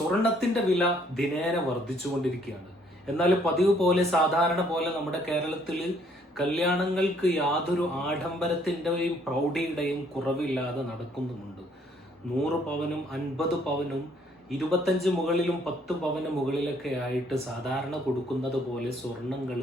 സ്വർണത്തിന്റെ വില ദിനേന വർദ്ധിച്ചുകൊണ്ടിരിക്കുകയാണ്. എന്നാൽ പതിവ് പോലെ സാധാരണ പോലെ നമ്മുടെ കേരളത്തിൽ കല്യാണങ്ങൾക്ക് യാതൊരു ആഡംബരത്തിന്റെയും പ്രൗഢിയുടെയും കുറവില്ലാതെ നടക്കുന്നുമുണ്ട്. നൂറ് പവനും അൻപത് പവനും ഇരുപത്തഞ്ച് മുകളിലും പത്ത് പവന് മുകളിലൊക്കെ ആയിട്ട് സാധാരണ കൊടുക്കുന്നത് പോലെ സ്വർണങ്ങൾ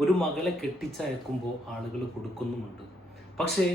ഒരു മകളെ കെട്ടിച്ചയക്കുമ്പോൾ ആളുകൾ കൊടുക്കുന്നുമുണ്ട്. പക്ഷേ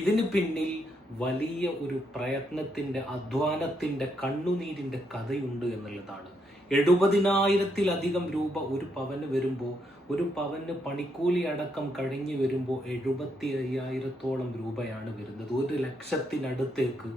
ഇതിന് പിന്നിൽ വലിയ ഒരു പ്രയത്നത്തിന്റെ അധ്വാനത്തിന്റെ കണ്ണുനീരിന്റെ കഥയുണ്ട് എന്നുള്ളതാണ്. എഴുപതിനായിരത്തിലധികം രൂപ ഒരു പവന് വരുമ്പോൾ ഒരു പവന് പണിക്കൂലി അടക്കം കഴിഞ്ഞു വരുമ്പോൾ എഴുപത്തി അയ്യായിരത്തോളം രൂപയാണ് വരുന്നത്. ഒരു ലക്ഷത്തിനടുത്തേക്ക്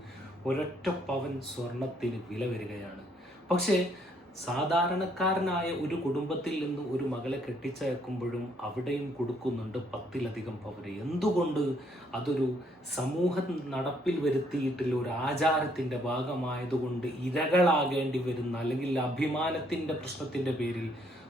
ഒരൊറ്റ പവൻ സ്വർണത്തിന് വില വരികയാണ്. പക്ഷേ സാധാരണക്കാരനായ ഒരു കുടുംബത്തിൽ നിന്ന് ഒരു മകളെ കെട്ടിച്ചയക്കുമ്പോഴും അവിടെയും കൊടുക്കുന്നുണ്ട് പത്തിലധികം പൗര എന്തുകൊണ്ട്? അതൊരു സമൂഹ നടപ്പിൽ വരുത്തിയിട്ടുള്ള ഒരു ആചാരത്തിന്റെ ഭാഗമായതുകൊണ്ട് ഇരകളാകേണ്ടി വരുന്ന അല്ലെങ്കിൽ അഭിമാനത്തിന്റെ പ്രശ്നത്തിന്റെ പേരിൽ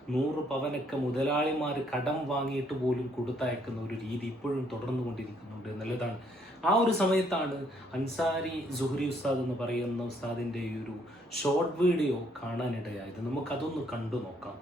നൂറ് പവനൊക്കെ മുതലാളിമാർ കടം വാങ്ങിയിട്ട് പോലും കൊടുത്തയക്കുന്ന ഒരു രീതി ഇപ്പോഴും തുടർന്നു കൊണ്ടിരിക്കുന്നുണ്ട് എന്നുള്ളതാണ് ആ ഒരു സമയത്താണ് അൻസാരി സുഹരി ഉസ്താദ് എന്ന് പറയുന്ന ഉസ്താദിന്റെ ഈ ഒരു ഷോർട്ട് വീഡിയോ കാണാനിടയായത്. നമുക്കതൊന്ന് കണ്ടു നോക്കാം.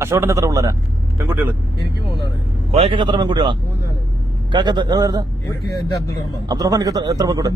അശോകന്റെ എത്ര പിള്ളേരാ? പെൺകുട്ടികൾ? എനിക്ക് മൂന്നാണ് കോയക്കൊക്കെ എത്ര പെൺകുട്ടികളാ? എത്ര- അബ്ദുറഹ്മാൻ എത്ര പെൺകുട്ടികൾ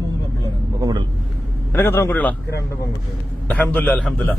നിനക്ക് പെൺകുട്ടികളാ? പെൺകുട്ടികൾ അലഹമില്ല അലഹമില്ല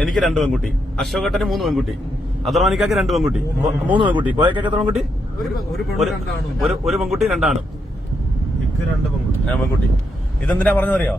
എനിക്ക് രണ്ട് പെൺകുട്ടി. അശോകട്ടന് മൂന്ന് പെൺകുട്ടി. അബ്ദുറഹ്മാനിക്കാക്ക് രണ്ട് പെൺകുട്ടി. മൂന്ന് പെൺകുട്ടി. കോയക്കൊക്കെ എത്ര പെൺകുട്ടി? ഒരു ഒരു പെൺകുട്ടി. രണ്ടാണ്. പെൺകുട്ടി. ഇതെന്തിനാ പറഞ്ഞറിയോ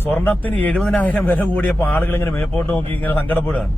സ്വർണത്തിന് എഴുപതിനായിരം വില കൂടിയപ്പോ ആളുകൾ ഇങ്ങനെ മേപ്പോട്ട് നോക്കി ഇങ്ങനെ സങ്കടപ്പെടുകയാണ്.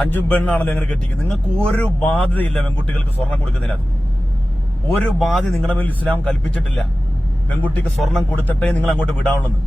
അഞ്ചും പെണ്ണാണല്ലോ ഇങ്ങനെ കെട്ടിക്കുന്നത്. നിങ്ങൾക്ക് ഒരു ബാധ്യതയില്ല പെൺകുട്ടികൾക്ക് സ്വർണം കൊടുക്കുന്നതിനകത്ത്. ഒരു ബാധ്യത നിങ്ങളുടെ മേൽ ഇസ്ലാം കൽപ്പിച്ചിട്ടില്ല. പെൺകുട്ടിക്ക് സ്വർണം കൊടുത്തിട്ടേ നിങ്ങൾ അങ്ങോട്ട് വിടാവുള്ളൂ.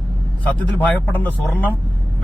സത്യത്തിൽ ഭയപ്പെടേണ്ട സ്വർണം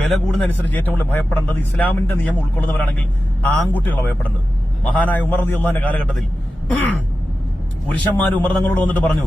വില കൂടുന്നതനുസരിച്ച് ഏറ്റവും കൂടുതൽ ഭയപ്പെടേണ്ടത് ഇസ്ലാമിന്റെ നിയമം ഉൾക്കൊള്ളുന്നവരാണെങ്കിൽ ആൺകുട്ടികളാണ് ഭയപ്പെടേണ്ടത്. മഹാനായ ഉമർ റതി ഉള്ളതിന്റെ കാലഘട്ടത്തിൽ പുരുഷന്മാർ ഉമർദങ്ങളോട് വന്നിട്ട് പറഞ്ഞു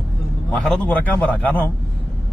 മഹർ ഒന്ന് കുറയ്ക്കാൻ പറ. കാരണം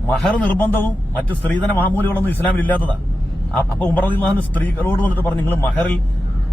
മഹർ നിർബന്ധവും മറ്റ് സ്ത്രീധന മാമൂലികളൊന്നും ഇസ്ലാമിൽ ഇല്ലാത്തതാ. അപ്പൊ ഉമർ സ്ത്രീകളോട് വന്നിട്ട് പറഞ്ഞു നിങ്ങൾ മഹറിൽ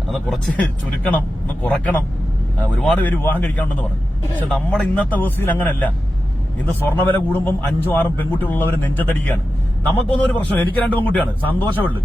അത് കുറച്ച് ചുരുക്കണം ഒന്ന് കുറക്കണം. ഒരുപാട് പേര് വിവാഹം കഴിക്കാനുണ്ടെന്ന് പറഞ്ഞു. പക്ഷെ നമ്മുടെ ഇന്നത്തെ വ്യവസ്ഥയിൽ അങ്ങനെയല്ല. ഇന്ന് സ്വർണവില കൂടുമ്പോൾ അഞ്ചും ആറും പെൺകുട്ടികളുള്ളവർ നെഞ്ചത്തടിക്കുകയാണ്. നമുക്കൊന്നും ഒരു പ്രശ്നം എനിക്ക് രണ്ട് പെൺകുട്ടിയാണ് സന്തോഷമുള്ളു.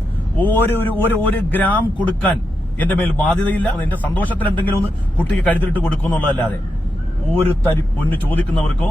ഒരു ഒരു ഒരു ഗ്രാം കൊടുക്കാൻ എന്റെ മേൽ ബാധ്യതയില്ല. എന്റെ സന്തോഷത്തിൽ എന്തെങ്കിലും ഒന്ന് കുട്ടിക്ക് കരുത്തിലിട്ട് കൊടുക്കുന്നുള്ളതല്ലാതെ ഒരു തരി പൊന്ന് ചോദിക്കുന്നവർക്കോ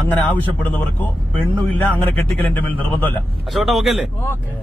അങ്ങനെ ആവശ്യപ്പെടുന്നവർക്കോ പെണ്ണുമില്ല അങ്ങനെ കെട്ടിക്കൽ എന്റെ മേൽ നിർബന്ധമല്ല. അശോകട്ട ഓക്കെ അല്ലേ?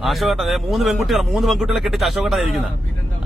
അശോകട്ട മൂന്ന് പെൺകുട്ടികളെ മൂന്ന് പെൺകുട്ടികളെ കെട്ടിച്ച് അശോകട്ടാ ഇരിക്കുന്ന.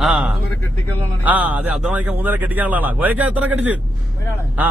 ആ ആ. അതെ അബ്ദുറഹ്മാനിക്ക് മൂന്നര കെട്ടിക്കാനുള്ള ആളാ. കോയക്ക എത്ര കെട്ടിച്ച്? ആ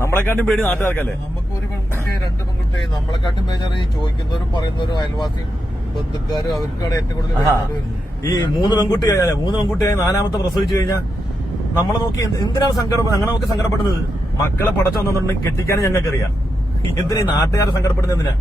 നമ്മളെക്കാട്ടും പേടി നാട്ടുകാർക്കല്ലേ? നമുക്ക് ഒരു പെൺകുട്ടി രണ്ട് പെൺകുട്ടി നമ്മളെക്കാട്ടും ഈ ചോദിക്കുന്നവരും പറയുന്നവരും അയൽവാസിയും ബന്ധുക്കാരും അവർക്കാണ് ഏറ്റവും കൂടുതൽ ആഹാ. ബേജാറ് വരുന്നത്. ഈ മൂന്ന് പെൺകുട്ടി മൂന്ന് പെൺകുട്ടിയായി നാലാമത്തെ പ്രസവിച്ചു കഴിഞ്ഞാൽ നമ്മളെ നോക്കി എന്ത്- എന്തിനാണ് സങ്കടം അങ്ങനെ നോക്കി സങ്കടപ്പെടുന്നത്? മക്കളെ പടച്ചു വന്നിട്ടുണ്ടെങ്കിൽ കെട്ടിക്കാനും ഞങ്ങൾക്ക് ഞങ്ങൾക്കറിയാം. എന്തിനാ ഈ നാട്ടുകാരെ സങ്കടപ്പെടുന്നത് എന്തിനാ?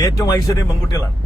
ഏറ്റവും ഐശ്വര്യം പെൺകുട്ടികളാണ്.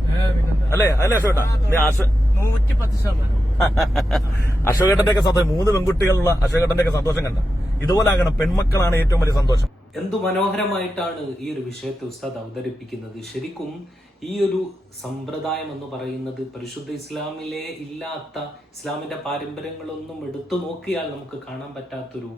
അല്ലേ? അല്ലേ അശോകേട്ടാ? ദേ ആശ- നൂറ്റി പത്ത് ശതമാനം. അശോകേട്ടന്റെ ഒക്കെ സന്തോഷം. മൂന്ന് പെൺകുട്ടികളുള്ള അശോകേട്ടന്റെ ഒക്കെ സന്തോഷം കണ്ട. ഇതുപോലെ ആകണം പെൺമക്കളാണ് ഏറ്റവും വലിയ സന്തോഷം. എന്തു മനോഹരമായിട്ടാണ് ഈ ഒരു വിഷയത്തെ ഉസ്താദ് അവതരിപ്പിക്കുന്നത്? ശരിക്കും ഈ ഒരു സമ്പ്രദായം എന്ന് പറയുന്നത് പരിശുദ്ധ ഇസ്ലാമിലെ ഇല്ലാത്ത ഇസ്ലാമിന്റെ പാരമ്പര്യങ്ങളൊന്നും എടുത്തു നോക്കിയാൽ നമുക്ക് കാണാൻ പറ്റാത്തൊരു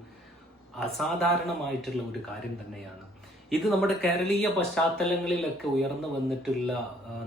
അസാധാരണമായിട്ടുള്ള ഒരു കാര്യം തന്നെയാണ്. ഇത് നമ്മുടെ കേരളീയ പശ്ചാത്തലങ്ങളിലൊക്കെ ഉയർന്നു വന്നിട്ടുള്ള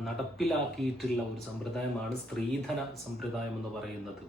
നടപ്പിലാക്കിയിട്ടുള്ള ഒരു സമ്പ്രദായമാണ് സ്ത്രീധന സമ്പ്രദായം എന്ന് പറയുന്നത്.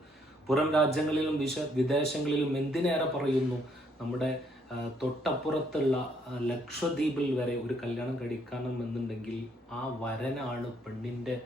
പുറം രാജ്യങ്ങളിലും വിശ വിദേശങ്ങളിലും എന്തിനേറെ പറയുന്നു നമ്മുടെ തൊട്ടപ്പുറത്തുള്ള ലക്ഷദ്വീപിൽ വരെ ഒരു കല്യാണം കഴിക്കണം എന്നുണ്ടെങ്കിൽ ആ വരനാണ് പെണ്ണിന്റെ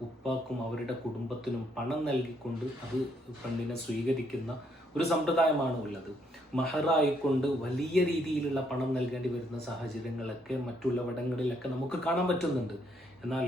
ഉപ്പാക്കും അവരുടെ കുടുംബത്തിനും പണം നൽകിക്കൊണ്ട് അത് പെണ്ണിനെ സ്വീകരിക്കുന്ന ഒരു സമ്പ്രദായമാണ് ഉള്ളത്. മഹറായിക്കൊണ്ട് വലിയ രീതിയിലുള്ള പണം നൽകേണ്ടി വരുന്ന സാഹചര്യങ്ങളൊക്കെ മറ്റുള്ളവിടങ്ങളിലൊക്കെ നമുക്ക് കാണാൻ പറ്റുന്നുണ്ട്. എന്നാൽ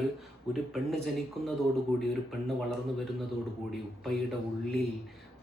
ഒരു പെണ്ണ് ജനിക്കുന്നതോടുകൂടി ഒരു പെണ്ണ് വളർന്നു വരുന്നതോടുകൂടി ഉപ്പയുടെ ഉള്ളിൽ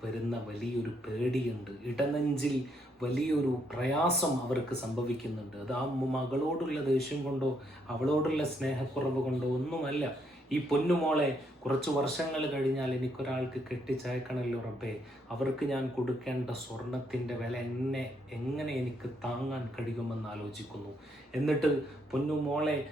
വരുന്ന വലിയൊരു പേടിയുണ്ട്. ഇടനെഞ്ചിൽ വലിയൊരു പ്രയാസം അവർക്ക് സംഭവിക്കുന്നുണ്ട്. അത് ആ മകളോടുള്ള ദേഷ്യം കൊണ്ടോ അവളോടുള്ള സ്നേഹക്കുറവ് കൊണ്ടോ ഒന്നുമല്ല. ഈ പൊന്നുമോളെ കുറച്ച് വർഷങ്ങൾ കഴിഞ്ഞാൽ എനിക്കൊരാൾക്ക് കെട്ടിച്ചയക്കണമല്ലോ റബ്ബേ. അവർക്ക് ഞാൻ കൊടുക്കേണ്ട സ്വർണത്തിന്റെ വില എന്നെ എങ്ങനെ എനിക്ക് താങ്ങാൻ കഴിയുമെന്ന് ആലോചിക്കുന്നു. എന്നിട്ട് പൊന്നുമോളെ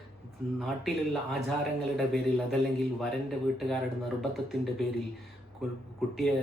നാട്ടിലുള്ള ആചാരങ്ങളുടെ പേരിൽ അതല്ലെങ്കിൽ വരന്റെ വീട്ടുകാരുടെ നിർബന്ധത്തിന്റെ പേരിൽ കുട്ടിയെ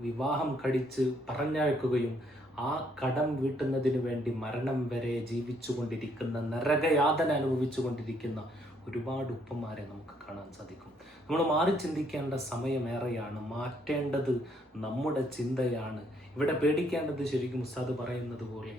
വിവാഹം കഴിച്ച് പറഞ്ഞയക്കുകയും ആ കടം വീട്ടുന്നതിന് വേണ്ടി മരണം വരെ ജീവിച്ചു കൊണ്ടിരിക്കുന്ന നരകയാതന അനുഭവിച്ചു കൊണ്ടിരിക്കുന്ന ഒരുപാട് ഉപ്പന്മാരെ നമുക്ക് കാണാൻ സാധിക്കും. നമ്മൾ മാറി ചിന്തിക്കേണ്ട സമയമേറെയാണ് മാറ്റേണ്ടത് നമ്മുടെ ചിന്തയാണ്. ഇവിടെ പേടിക്കേണ്ടത് ശരിക്കും ഉസ്താദ് പറയുന്നത് പോലെ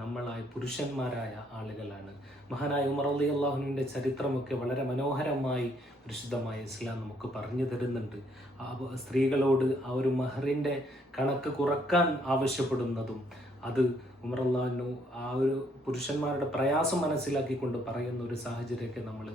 നമ്മളായ പുരുഷന്മാരായ ആളുകളാണ്. മഹാനായ ഉമർ അലി അള്ളാഹുവിന്റെ ചരിത്രമൊക്കെ വളരെ മനോഹരമായി പരിശുദ്ധമായ ഇസ്ലാം നമുക്ക് പറഞ്ഞു തരുന്നുണ്ട്. ആ സ്ത്രീകളോട് ആ ഒരു മഹറിന്റെ കണക്ക് കുറയ്ക്കാൻ ആവശ്യപ്പെടുന്നതും അത് ഉമർ അള്ളാഹിനു ആ ഒരു പുരുഷന്മാരുടെ പ്രയാസം മനസ്സിലാക്കിക്കൊണ്ട് പറയുന്ന ഒരു സാഹചര്യമൊക്കെ നമ്മൾ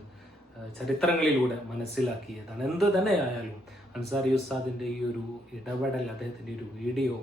ചരിത്രങ്ങളിലൂടെ മനസ്സിലാക്കിയതാണ്. എന്ത് തന്നെയായാലും അൻസാരി ഉസ്താദിന്റെ ഈ ഒരു ഇടപെടൽ അദ്ദേഹത്തിന്റെ ഒരു വീഡിയോ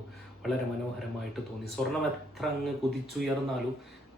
വളരെ മനോഹരമായിട്ട് തോന്നി. സ്വർണം എത്ര അങ്ങ് കുതിച്ചുയർന്നാലും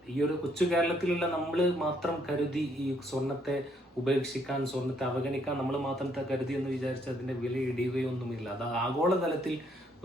ഈ ഒരു കൊച്ചു കേരളത്തിലുള്ള നമ്മൾ മാത്രം കരുതി ഈ സ്വർണത്തെ ഉപേക്ഷിക്കാൻ സ്വർണത്തെ അവഗണിക്കാൻ നമ്മൾ മാത്രം കരുതി എന്ന് വിചാരിച്ച് അതിന്റെ വില ഇടിയുകയൊന്നുമില്ല. അത് ആഗോളതലത്തിൽ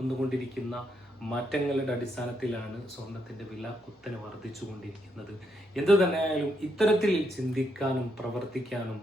വന്നുകൊണ്ടിരിക്കുന്ന മാറ്റങ്ങളുടെ അടിസ്ഥാനത്തിലാണ് സ്വർണത്തിന്റെ വില കുത്തനെ വർദ്ധിച്ചുകൊണ്ടിരിക്കുന്നത്. എന്തു തന്നെയായാലും ഇത്തരത്തിൽ ചിന്തിക്കാനും പ്രവർത്തിക്കാനും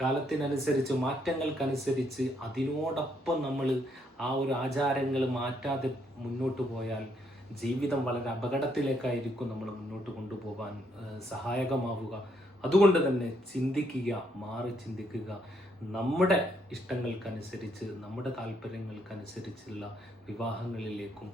കാലത്തിനനുസരിച്ച് മാറ്റങ്ങൾക്കനുസരിച്ച് അതിനോടൊപ്പം നമ്മൾ ആ ഒരു ആചാരങ്ങൾ മാറ്റാതെ മുന്നോട്ട് പോയാൽ ജീവിതം വളരെ അപകടത്തിലേക്കായിരിക്കും നമ്മൾ മുന്നോട്ട് കൊണ്ടുപോകാൻ സഹായകമാവുക. അതുകൊണ്ട് തന്നെ ചിന്തിക്കുക മാറി ചിന്തിക്കുക. നമ്മുടെ ഇഷ്ടങ്ങൾക്കനുസരിച്ച് നമ്മുടെ താല്പര്യങ്ങൾക്കനുസരിച്ചുള്ള വിവാഹങ്ങളിലേക്കും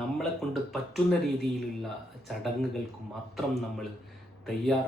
നമ്മളെ കൊണ്ട് പറ്റുന്ന രീതിയിലുള്ള ചടങ്ങുകൾക്കും മാത്രം നമ്മൾ തയ്യാർ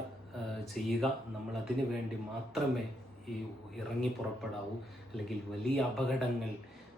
ചെയ്യുക. നമ്മൾ അതിനു വേണ്ടി മാത്രമേ ഈ ഇറങ്ങി പുറപ്പെടാവൂ. അല്ലെങ്കിൽ വലിയ അപകടങ്ങൾ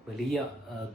വലിയ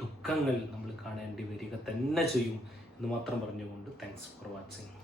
ദുഃഖങ്ങൾ നമ്മൾ കാണേണ്ടി വരിക തന്നെ ചെയ്യും എന്ന് മാത്രം പറഞ്ഞുകൊണ്ട് താങ്ക്സ് ഫോർ വാച്ചിങ്